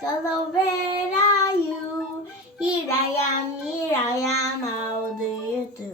color, where are you? Here I am, here I am, how do you do?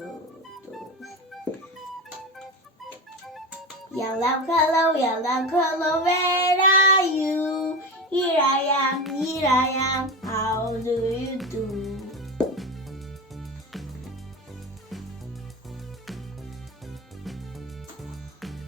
Yellow color, yellow color, where are you? Here I am, here I am, how do you do?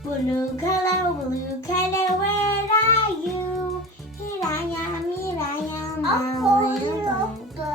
Blue color, blue color, where are you? You do?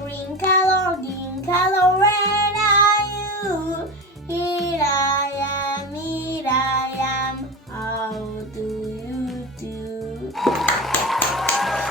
Green color, green color, where are you? Here I am, here I am, how do you do?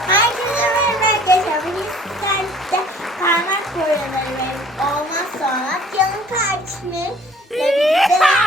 Herkese merhaba arkadaşlar. Bugün sizlerle parmak boyaları ve olmaz sonra canım kardeşimin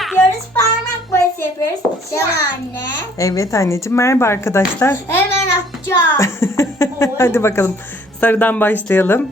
yapıyoruz? Parmak boyası yapıyoruz. Değil mi anne? Evet anneciğim merhaba arkadaşlar. Hemen atacağım. Hadi bakalım sarıdan başlayalım.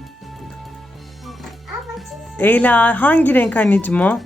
Eyla hangi renk anneciğim o?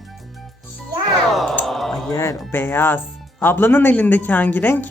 siyah. Hayır o beyaz. Ablanın elindeki hangi renk?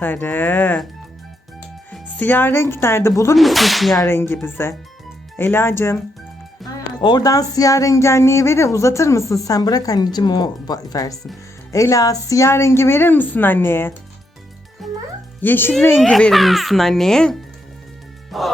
Sarı. Siyah renk nerede? Bulur musun siyah rengi bize? Ela'cığım. Oradan siyah rengi anneye verir. Uzatır mısın? Sen bırak anneciğim o versin. Ela siyah rengi verir misin anneye? Yeşil rengi verir misin anneye?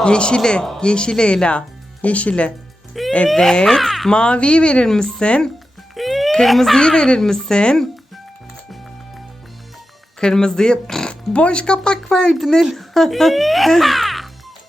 Yeşili. Yeşili Ela. Yeşili. Evet. Maviyi verir misin? Kırmızıyı verir misin? Kırmızıyı boş kapak verdin Ela.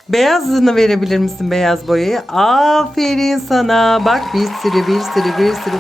Beyazını verebilir misin beyaz boyayı? Aferin sana. Bak bir sürü bir sürü bir sürü.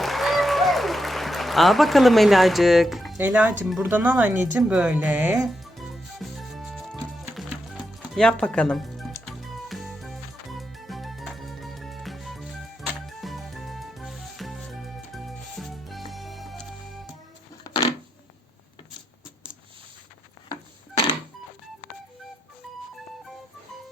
Al bakalım Elacık. Elacığım buradan al anneciğim böyle. Yap bakalım.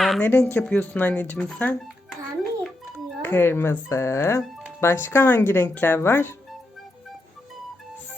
Ela ne renk yapıyorsun anneciğim sen? Mi yapıyorum? Kırmızı. Başka hangi renkler var?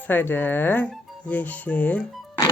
Sarı, yeşil.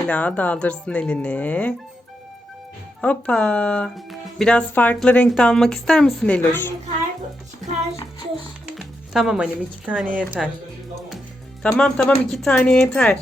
Ela daldırsın elini. Hoppa. Biraz farklı renkte almak ister misin Eloş? Anne kar, kar çeşit. Tamam annem iki tane yeter. Tamam tamam iki tane yeter.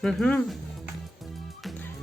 Hı hı.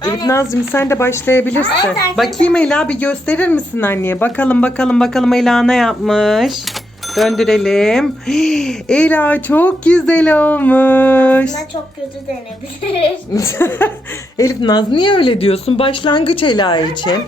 Elif Nazcığım sen de başlayabilirsin. Bakayım Ela bir gösterir misin anneye? Bakalım bakalım bakalım Ela ne yapmış. Döndürelim. Ela çok güzel olmuş. Buna çok kötü denebilir. Elif Naz niye öyle diyorsun? Başlangıç Ela için.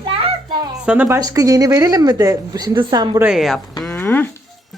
Sana başka yeni verelim mi de şimdi sen buraya yap. Hı.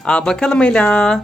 Al bakalım Ela.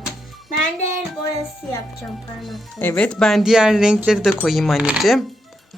Ben de el boyası yapacağım parmak boyası. Evet ben diğer renkleri de koyayım anneciğim.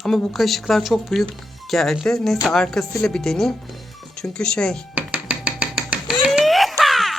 Ama bu kaşıklar çok büyük geldi. Neyse arkasıyla bir deneyeyim. Çünkü şey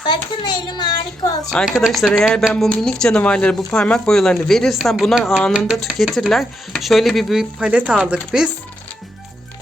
Bakın elim harika olacak. arkadaşlar eğer ben bu minik canavarlara bu parmak boyalarını verirsem bunlar anında tüketirler. Şöyle bir büyük palet aldık biz.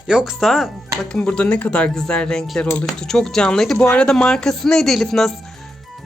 Yoksa bakın burada ne kadar güzel renkler oluştu. Çok canlıydı. Bu arada markası neydi Elif Naz?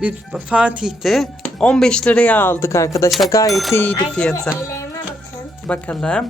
Bir Fatih'ti. 15 liraya aldık arkadaşlar. Gayet iyiydi Arkadaşlar fiyatı. ellerime bakın. Bakalım.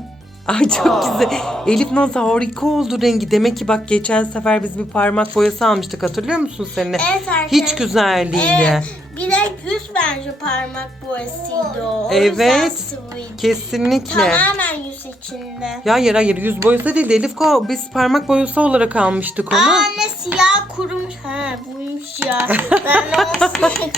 Ay çok güzel. Elif Naz harika oldu rengi. Demek ki bak geçen sefer biz bir parmak boyası almıştık. Hatırlıyor musun seninle? Evet arkadaşlar. Hiç güzel değildi. Evet. Bir de yüz bence parmak boyasıydı o. O Evet. sıvıydı. Kesinlikle. Tamamen yüz içinde. Ya hayır hayır yüz boyası değil. Elif ko- biz parmak boyası olarak almıştık onu. Aa, anne siyah kurumuş. Ha buymuş ya. Ben de olsun.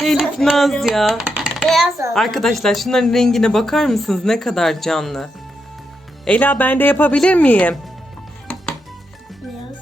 Elif Naz ya. Beyaz aldım. Arkadaşlar şunların rengine bakar mısınız? Ne kadar canlı. Ela ben de yapabilir miyim? Beyaz.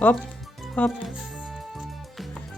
Hop hop.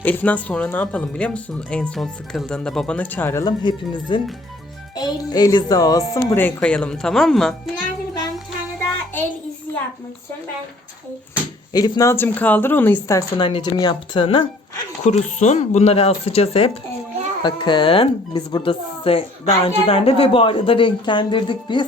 Elif Naz sonra ne yapalım biliyor musunuz? En son sıkıldığında babana çağıralım. Hepimizin El, Elize olsun buraya koyalım tamam mı? Nerede ben bir tane daha el izi yapmak istiyorum. Ben el... Elif Nazcığım kaldır onu istersen anneciğim yaptığını. Kurusun. Bunları asacağız hep. Evet. Bakın biz burada size daha önceden de ve bu arada renklendirdik biz.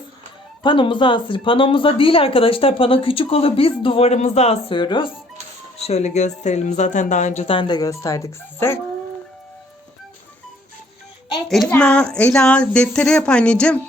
Panomuza asıyoruz. Panomuza değil arkadaşlar. Pano küçük oluyor. Biz duvarımıza asıyoruz. Şöyle gösterelim. Zaten daha önceden de gösterdik size. Evet, Elif Ela. Na, Ela deftere yap anneciğim.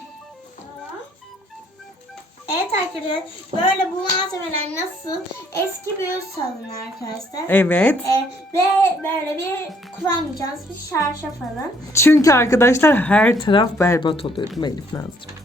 Evet arkadaşlar böyle bu malzemeler nasıl eski bir salon arkadaşlar. Evet. Ee, ve böyle bir kullanmayacağınız bir şarjaf alın. Çünkü arkadaşlar her taraf berbat oluyor değil mi Elif Nazcığım?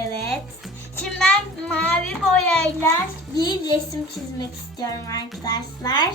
Evet. Şimdi ben mavi boyayla bir resim çizmek istiyorum arkadaşlar.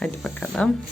Hadi bakalım.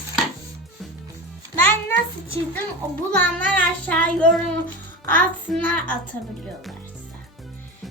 Ben nasıl çizdim o bulanlar aşağı yorum atsınlar atabiliyorlarsa.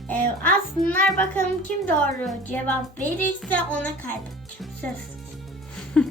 Ee, atsınlar bakalım kim doğru cevap verirse ona kaybedeceğim. Söz.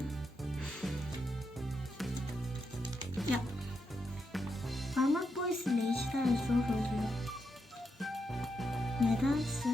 ya. Parmak boyasıyla işler zor oluyor. Nedense.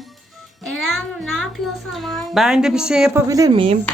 Elanur ne yapıyorsan aynı. Ben de bir şey yapabilir miyim?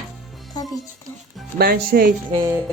Tabii ki de. Ben şey e,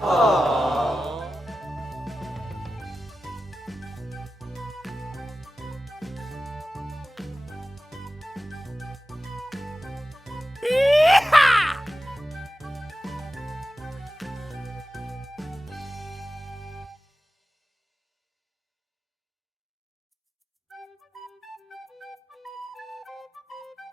Aww.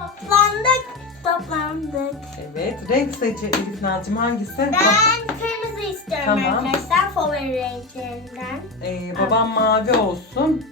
Toplandık. Toplandık. evet renk seçi Elif Nazcığım hangisi? Ben kırmızı istiyorum Tamam. arkadaşlar. Favori renklerinden. Ee, babam mavi olsun.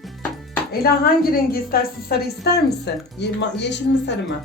Ela hangi rengi istersin? Sarı ister misin? Ye- ma- yeşil mi sarı mı?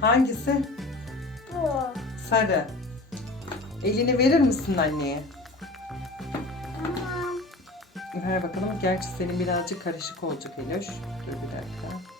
Hangisi? Bu. Sarı. Elini verir misin anneye? Tamam. Ver bakalım. Gerçi senin birazcık karışık olacak Eloş. Dur bir dakika.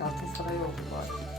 Galatasaray oldu bu arada.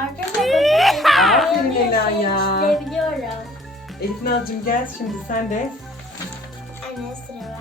Aferin Ela ya. değiştirebiliyorum. Elif Nazcığım gel şimdi sen de. Anne sıra var.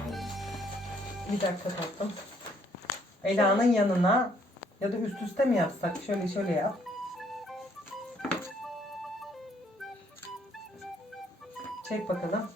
Bir dakika tatlım. Ela'nın yanına ya da üst üste mi yapsak? Şöyle şöyle yap. Çek bakalım.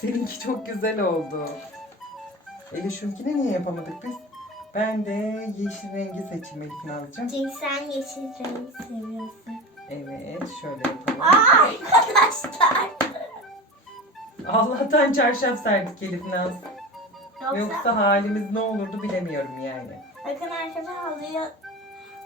Seninki çok güzel oldu. Eli şunkini niye yapamadık biz? Ben de yeşil rengi seçeyim Elif Nazcığım. Çünkü sen yeşil rengi seviyorsun. Evet şöyle yapalım. Aa, arkadaşlar. Allah'tan çarşaf serdik Elif Naz. Yoksa, Yoksa halimiz ne olurdu bilemiyorum yani. bakın arkadaşlar halıyı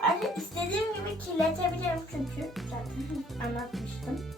Artık istediğim gibi kirletebilirim çünkü zaten anlatmıştım.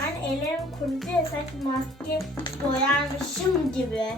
Hani ellerim kurudu ya sanki maske boyarmışım gibi.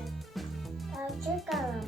Hoşçakalın.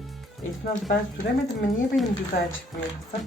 Naz ben süremedim mi? Niye benim güzel çıkmıyor kızım?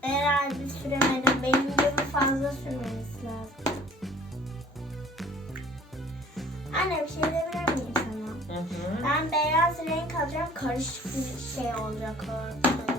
Herhalde süremedim. Benim gibi fazla sürmeniz lazım. Anne bir şey diyebilir miyim sana? Hı hı. Ben beyaz renk alacağım. Karışık bir şey olacak ortada.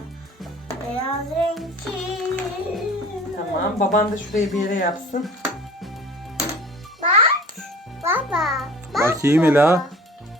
Beyaz renk. Tamam. Baban da şuraya bir yere yapsın. Bakayım Ela.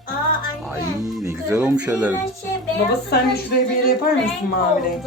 Aa anne. Ay ne güzel olmuş eller. Şey, Babası sen de şuraya bir yere yapar mısın mavi renk.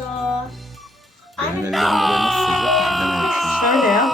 Benim ellerim nasıl sıcak. Şöyle yap.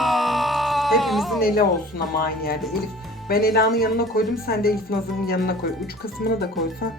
Hepimizin eli olsun ama aynı yerde. Elif ben Ela'nın yanına koydum. Sen de Elif Naz'ın yanına koy. Uç kısmını da koysan.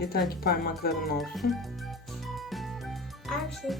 Yeter ki parmakların olsun. Bir şey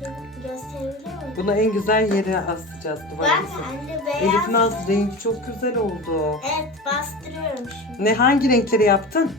gösterebilir miyim? Bunu en güzel yere asacağız Bak duvarımıza. anne beyaz. Elif Naz rengi çok güzel oldu. Evet bastırıyorum şimdi. Ne hangi renkleri yaptın?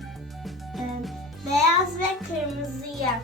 Ee, beyaz ve kırmızı yap.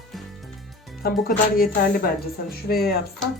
Tam bu kadar yeterli bence. Sen şuraya yapsan.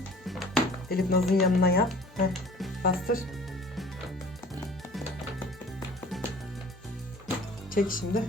Elif Naz'ın yanına yap. Heh, bastır. Çek şimdi.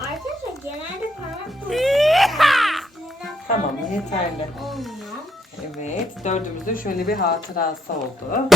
Arkadaşlar genelde parmak Tamam, yeterli. Olmuyor. Evet, dördümüzün şöyle bir hatırası oldu.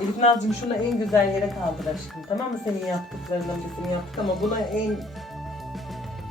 Elif Nazcığım şunu en güzel yere kaldır aşkım. Tamam mı? Senin yaptıklarından bizim yaptık ama buna en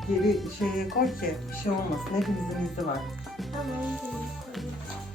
geri şeye koy ki bir şey olmasın. Hepimizin izi var. Tamam.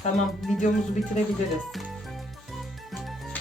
Tamam, videomuzu bitirebiliriz.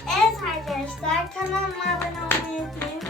Evet arkadaşlar kanalıma abone olmayı unutmayın.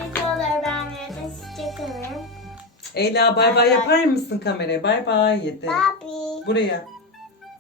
Eyla bay Bay bay bay. yapar mısın kameraya? Bay bay yedi. Bye. Buraya.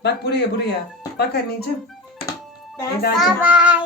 Bak buraya buraya. Bak anneciğim. Ela'cığım.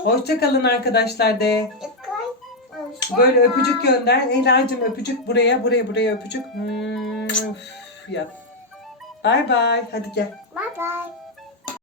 Hoşça kalın arkadaşlar de. Böyle öpücük gönder. Ela'cığım öpücük buraya, buraya, buraya öpücük. Hmm, yap. Bay bay. Hadi gel. Bye bye.